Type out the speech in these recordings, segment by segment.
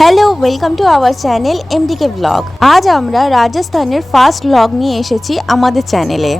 Hello welcome to our channel MDK blog আজ আমরা রাজস্থানের ফার্স্ট ব্লগ নিয়ে এসেছি আমাদের চ্যানেলে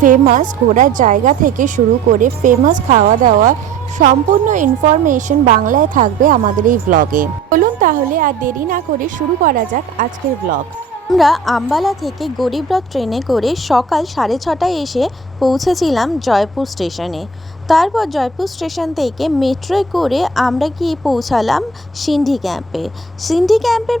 ফেমাস ঘোরার জায়গা থেকে শুরু করে ফেমাস খাওয়া দাওয়া সম্পূর্ণ ইনফরমেশন বাংলায় থাকবে আমাদের এই ব্লগে বলুন তাহলে আর দেরি না করে শুরু করা যাক আজকের ব্লগ আমরা আম্বালা থেকে গরিবরথ ট্রেনে করে সকাল সাড়ে ছটায় এসে পৌঁছেছিলাম জয়পুর স্টেশনে। তারপর জয়পুর স্টেশন থেকে মেট্রোয় করে আমরা গিয়ে পৌঁছালাম সিন্ধি ক্যাম্পে। সিন্ধি ক্যাম্পের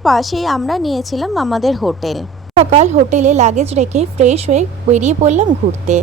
পাশেই আমরা নিয়েছিলাম আমাদের হোটেল। সকাল হোটেলে লাগেজ রেখে ফ্রেশ হয়ে বেরিয়ে পড়লাম ঘুরতে।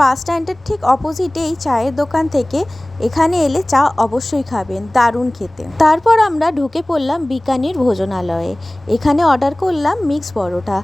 বাস স্ট্যান্ডের ঠিক অপোজিটে এই চায়ের দোকান থেকে এখানে এলে চা অবশ্যই খাবেন, দারুণ খেতে। তারপর আমরা ঢুকে পড়লাম বিকানির ভোজনালয়ে। এখানে অর্ডার করলাম মিক্স পরোটা।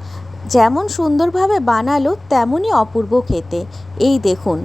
যেমন সুন্দরভাবে বানালো, তেমনই অপূর্ব খেতে। এই দেখুন।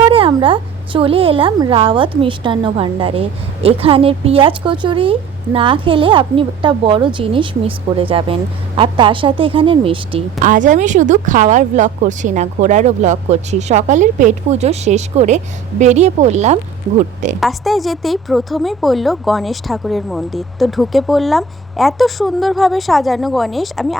পরে আমরা চলে এলাম রাওয়াত মিষ্টান্ন ভাণ্ডারে। এখানের পেঁয়াজ কচুরি না খেলে আপনি একটা বড় জিনিস মিস করে যাবেন, আর তার সাথে এখানের মিষ্টি। আজ আমি শুধু খাওয়ার ব্লগ করছি না, ঘোরারও ব্লগ করছি। সকালের পেট পুজো শেষ করে বেরিয়ে পড়লাম ঘুরতে। রাস্তায় যেতেই প্রথমেই পড়ল গণেশ ঠাকুরের মন্দির। তো ঢুকে পড়লাম, এত সুন্দরভাবে সাজানো গণেশ আমি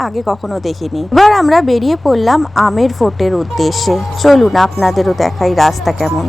আগে কখনো দেখিনি। এবার আমরা বেরিয়ে পড়লাম আমের ফোর্টের উদ্দেশ্যে। চলুন আপনাদেরও দেখাই রাস্তা কেমন।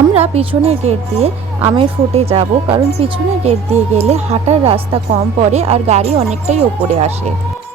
আমরা পিছনের গেট দিয়ে আমের ফোর্টে যাব, কারণ পিছনের গেট দিয়ে গেলে হাঁটার রাস্তা কম পড়ে আর গাড়ি অনেকটাই ওপরে আসে।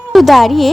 একটু দাঁড়িয়ে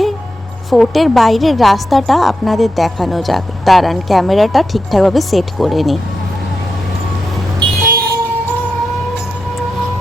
ফোর্টের বাইরের রাস্তাটা আপনাদের দেখানো যাক। দাঁড়ান, ক্যামেরাটা ঠিকঠাকভাবে সেট করে নিই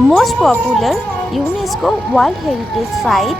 most popular UNESCO world heritage site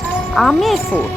Amer fort.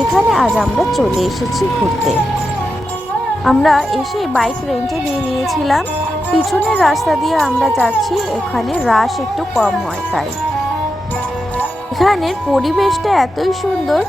এখানে আজ আমরা চলে এসেছি ঘুরতে। আমরা এসে বাইক রেন্টে নিয়ে নিয়েছিলাম। পিছনের রাস্তা দিয়ে আমরা যাচ্ছি, এখানে রাশ একটু কম হয় তাই। এখানের পরিবেশটা এতই সুন্দর,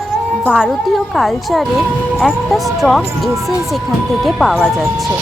ভারতীয় কালচারের একটা স্ট্রং এসেন্স এখান থেকে পাওয়া যাচ্ছে।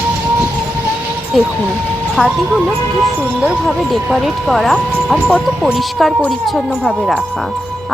দেখুন, হাতিগুলো কি সুন্দরভাবে ডেকোরেট করা আর কত পরিষ্কার পরিচ্ছন্নভাবে রাখা।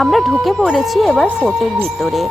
আমরা ঢুকে পড়েছি এবার ফোর্টের ভিতরে।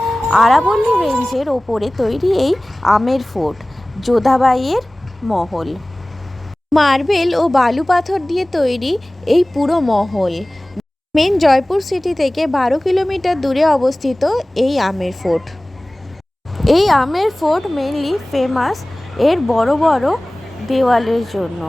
আরাবল্লী রেঞ্জের ওপরে তৈরি এই আমের ফোর্ট যোধাবাইয়ের মহল। মার্বেল ও বালু পাথর দিয়ে তৈরি এই পুরো মহল। মেন জয়পুর সিটি থেকে বারো কিলোমিটার দূরে অবস্থিত এই আমের ফোর্ট। এই আমের ফোর্ট মেনলি ফেমাস এর বড় বড় দেওয়ালের জন্য।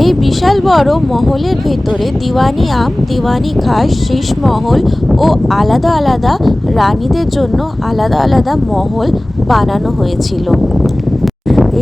এই বিশাল বড় মহলের ভেতরে দিওয়ানি আম, দিওয়ানি খাস শীষ মহল ও আলাদা আলাদা রানীদের জন্য আলাদা আলাদা মহল বানানো হয়েছিল।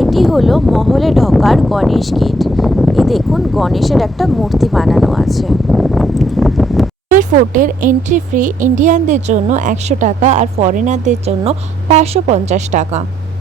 এটি হলো মহলে ঢোকার গণেশ গেট। এই দেখুন, গণেশের একটা মূর্তি বানানো আছে। ফোর্টের এন্ট্রি ফ্রি ইন্ডিয়ানদের জন্য একশো টাকা আর ফরেনারদের জন্য পাঁচশো পঞ্চাশ টাকা।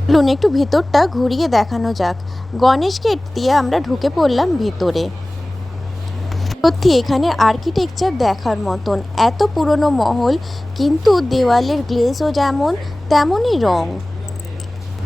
চলুন একটু ভিতরটা ঘুরিয়ে দেখানো যাক। গণেশ গেট দিয়ে আমরা ঢুকে পড়লাম ভিতরে। সত্যি, এখানে আর্কিটেকচার দেখার মতন। এত পুরনো মহল, কিন্তু দেওয়ালের গ্লেজও যেমন, তেমনই রং।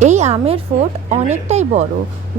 এই আমের ফোর্ট অনেকটাই বড়,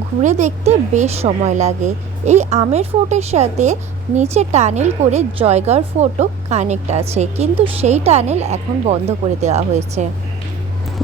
ঘুরে দেখতে বেশ সময় লাগে। এই আমের ফোর্টের সাথে নিচে টানেল করে জয়গড় ফোর্টও কানেক্ট আছে, কিন্তু সেই টানেল এখন বন্ধ করে দেওয়া হয়েছে।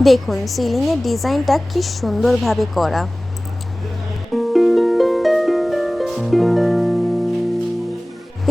দেখুন, সিলিংয়ের ডিজাইনটা কি সুন্দরভাবে করা।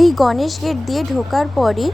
এই গণেশ গেট দিয়ে ঢোকার পরই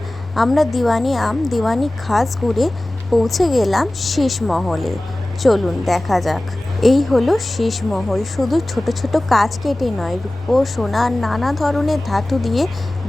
আমরা দিওয়ানি আম, দিওয়ানি খাস ঘুরে পৌঁছে গেলাম শেষ মহলে। চলুন দেখা যাক। এই হলো শীষ মহল শুধু ছোট ছোট কাজ কেটে নয়, রূপো সোনা নানা ধরনের ধাতু দিয়ে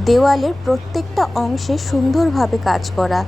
দেওয়ালের প্রত্যেকটা অংশে সুন্দরভাবে কাজ করা।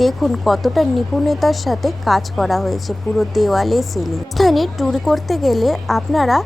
দেখুন কতটা নিপুণতার সাথে কাজ করা হয়েছে পুরো দেওয়ালে সিলিং। স্থানে ট্যুর করতে গেলে আপনারা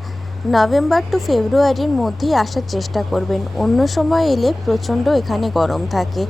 নভেম্বর টু ফেব্রুয়ারির মধ্যেই আসার চেষ্টা করবেন। অন্য সময় এলে প্রচণ্ড এখানে গরম থাকে।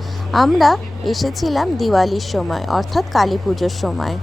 আমরা এসেছিলাম দিওয়ালির সময়, অর্থাৎ কালী পুজোর সময়।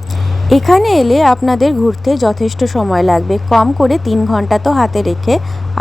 এখানে এলে আপনাদের ঘুরতে যথেষ্ট সময় লাগবে। কম করে তিন ঘণ্টা তো হাতে রেখে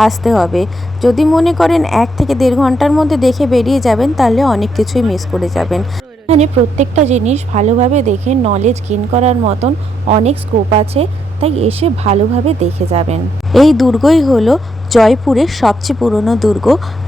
আসতে হবে। যদি মনে করেন এক থেকে দেড় ঘণ্টার মধ্যে দেখে বেরিয়ে যাবেন, তাহলে অনেক কিছুই মিস করে যাবেন। এখানে প্রত্যেকটা জিনিস ভালোভাবে দেখে নলেজ গেইন করার মতন অনেক স্কোপ আছে, তাই এসে ভালোভাবে দেখে যাবেন। এই দুর্গই হলো জয়পুরের সবচেয়ে পুরনো দুর্গ।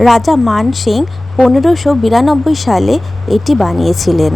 রাজা মান সিং পনেরোশো বিরানব্বই সালে এটি বানিয়েছিলেন।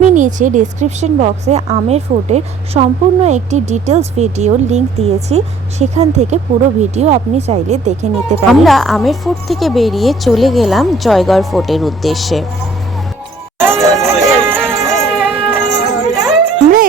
আমি নিচে ডিসক্রিপশন বক্সে আমের ফোর্টের সম্পূর্ণ একটি ডিটেলস ভিডিও লিংক দিয়েছি। সেখান থেকে পুরো ভিডিও আপনি চাইলে দেখে নিতে পারেন। আমরা আমের ফোর্ট থেকে বেরিয়ে চলে গেলাম জয়গড় ফোর্টের উদ্দেশ্যে।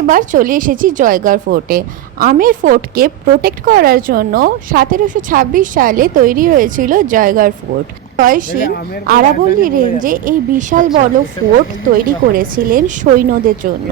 এবার চলে এসেছি জয়গড় ফোর্টে। আমের ফোর্টকে প্রোটেক্ট করার জন্য সতেরোশো ছাব্বিশ সালে তৈরি হয়েছিল জয়গড় ফোর্ট। জয় সিং আরাবল্লী রেঞ্জে এই বিশাল বড় ফোর্ট তৈরি করেছিলেন সৈন্যদের জন্য।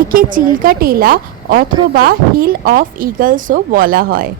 একে চিল্কা টিলা অথবা হিল অফ ইগলসও বলা হয়।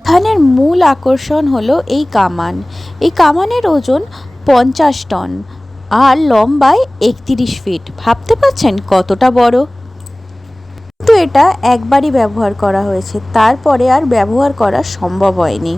স্থানের মূল আকর্ষণ হলো এই কামান। এই কামানের ওজন পঞ্চাশ টন আর লম্বায় একত্রিশ ফিট। ভাবতে পারছেন কতটা বড়? কিন্তু এটা একবারই ব্যবহার করা হয়েছে। তারপরে আর ব্যবহার করা সম্ভব হয়নি।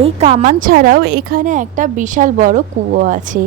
এই কামান ছাড়াও এখানে একটা বিশাল বড় কুয়ো আছে।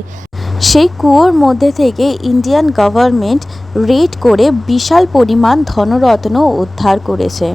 সেই কুয়োর মধ্যে থেকে ইন্ডিয়ান গভর্নমেন্ট রেড করে বিশাল পরিমাণ ধনরত্ন উদ্ধার করেছে।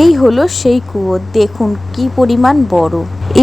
এই হলো সেই কুয়ো, দেখুন কি পরিমাণ বড়।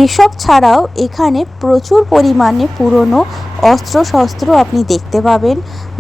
এসব ছাড়াও এখানে প্রচুর পরিমাণে পুরনো অস্ত্র শস্ত্র আপনি দেখতে পাবেন,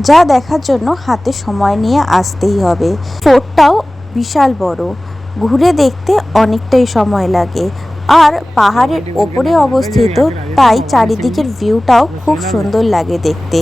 যা দেখার জন্য হাতে সময় নিয়ে আসতেই হবে। ফোর্টটাও বিশাল বড়, ঘুরে দেখতে অনেকটাই সময় লাগে। আর পাহাড়ের ওপরে অবস্থিত, তাই চারিদিকের ভিউটাও খুব সুন্দর লাগে দেখতে।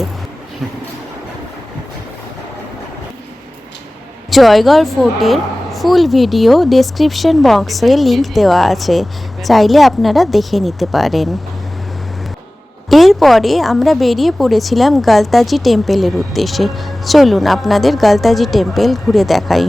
জয়গড় ফোর্টের ফুল ভিডিও ডেসক্রিপশন বক্সে লিংক দেওয়া আছে, চাইলে আপনারা দেখে নিতে পারেন। এরপরে আমরা বেরিয়ে পড়েছিলাম গালতাজি টেম্পেলের উদ্দেশ্যে। চলুন আপনাদের গালতাজি টেম্পেল ঘুরে দেখাই।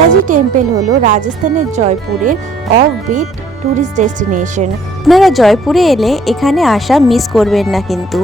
গালতাজি টেম্পেল হলো রাজস্থানের জয়পুরের অফ বিট ট্যুরিস্ট ডেস্টিনেশন আপনারা জয়পুরে এলে এখানে আসা মিস করবেন না কিন্তু।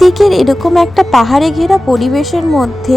দিকের এরকম একটা পাহাড়ে ঘেরা পরিবেশের মধ্যে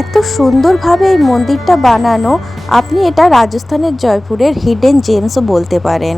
এত সুন্দরভাবে এই মন্দিরটা বানানো, আপনি এটা রাজস্থানের জয়পুরের হিডেন জেমসও বলতে পারেন।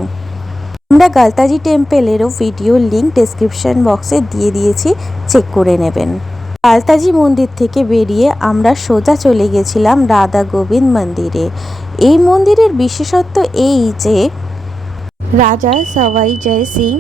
আমরা গালতাজি টেম্পেলেরও ভিডিও লিঙ্ক ডেসক্রিপশন বক্সে দিয়ে দিয়েছি চেক করে নেবেন। গালতাজি মন্দির থেকে বেরিয়ে আমরা সোজা চলে গেছিলাম রাধা গোবিন্দ মন্দিরে। এই মন্দিরের বিশেষত্ব এই যে, রাজা সওয়াই জয় সিং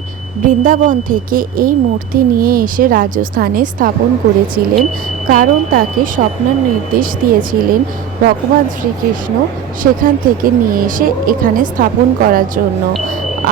বৃন্দাবন থেকে এই মূর্তি নিয়ে এসে রাজস্থানে স্থাপন করেছিলেন, কারণ তাকে স্বপ্নের নির্দেশ দিয়েছিলেন ভগবান শ্রীকৃষ্ণ সেখান থেকে নিয়ে এসে এখানে স্থাপন করার জন্য,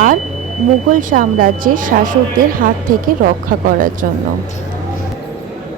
আর মুঘল সাম্রাজ্যের শাসকদের হাত থেকে রক্ষা করার জন্য।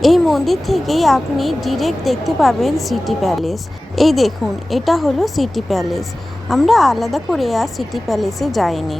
এই মন্দির থেকেই আপনি ডিরেক্ট দেখতে পাবেন সিটি প্যালেস এই দেখুন, এটা হলো সিটি প্যালেস আমরা আলাদা করে আর সিটি প্যালেসে যাইনি।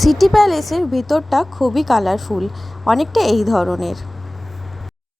সিটি প্যালেসের ভিতরটা খুবই কালারফুল অনেকটা এই ধরনের।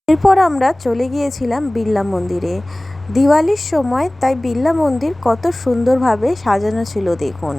এরপর আমরা চলে গিয়েছিলাম বিড়লা মন্দিরে। দিওয়ালির সময় তাই বিড়লা মন্দির কত সুন্দরভাবে সাজানো ছিল দেখুন।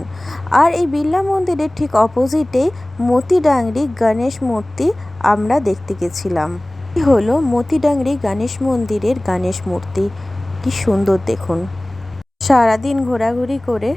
আর এই বিড়লা মন্দিরের ঠিক অপোজিটে মতিডাংরি গণেশ মূর্তি আমরা দেখতে গেছিলাম। হলো মতিডাংরি গণেশ মন্দিরের গণেশ মূর্তি। কি সুন্দর দেখুন। সারাদিন ঘোরাঘুরি করে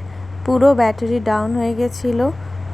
পুরো ব্যাটারি ডাউন হয়ে গেছিল।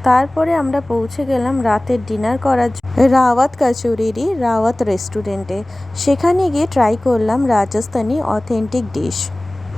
তারপরে আমরা পৌঁছে গেলাম রাতের ডিনার করার জন্য রাওয়াত কচুরিরই রাওয়াত রেস্টুরেন্টে। সেখানে গিয়ে ট্রাই করলাম রাজস্থানি অথেন্টিক ডিশ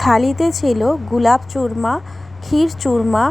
থালিতে ছিল গুলাব চুরমা, ক্ষীর চুরমা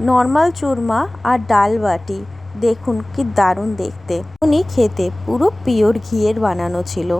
নর্মাল চুরমা আর ডাল বাটি। দেখুন কি দারুণ দেখতে। উনি খেতে পুরো পিওর ঘিয়ের বানানো ছিল।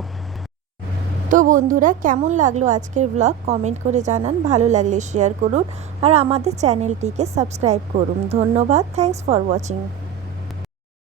বন্ধুরা, কেমন লাগল আজকের ব্লগ কমেন্ট করে জানান, ভালো লাগলে শেয়ার করুন আর আমাদের চ্যানেলটিকে সাবস্ক্রাইব করুন। ধন্যবাদ থ্যাংকস ফর ওয়াচিং